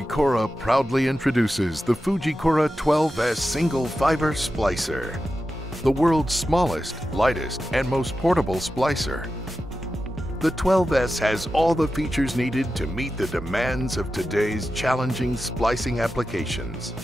Fujikura proudly introduces the Fujikura 12S Single Fiber Splicer, the world's smallest, lightest, and most portable splicer. The 12S has all the features needed to meet the demands of today's challenging splicing applications.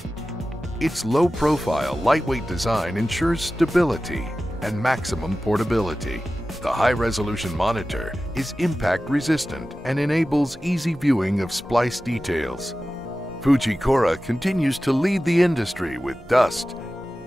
Its low-profile, lightweight design ensures stability and maximum portability. The high-resolution monitor is impact-resistant and enables easy viewing of splice details. Fujikura continues to lead the industry with dust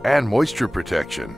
and moisture protection.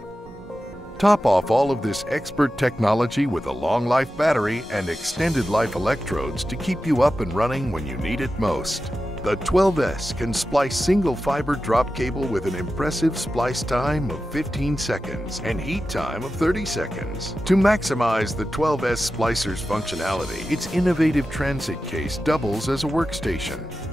Top off all of this expert technology with a long-life battery and extended life electrodes to keep you up and running when you need it most. The 12S can splice single fiber drop cable with an impressive splice time of 15 seconds and heat time of 30 seconds. To maximize the 12S splicer's functionality, its innovative transit case doubles as a workstation.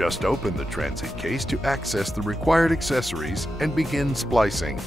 Just open the transit case to access the required accessories and begin splicing.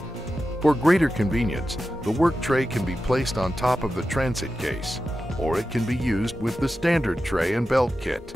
For greater convenience, the work tray can be placed on top of the transit case, or it can be used with the standard tray and belt kit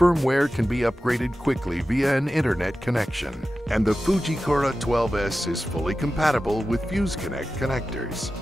firmware can be upgraded quickly via an internet connection, and the Fujikura 12S is fully compatible with FuseConnect connectors.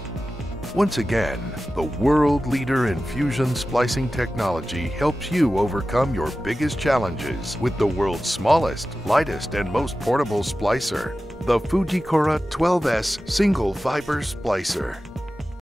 Once again, the world leader in fusion splicing technology helps you overcome your biggest challenges with the world's smallest, lightest, and most portable splicer, the Fujikura 12S Single Fiber Splicer.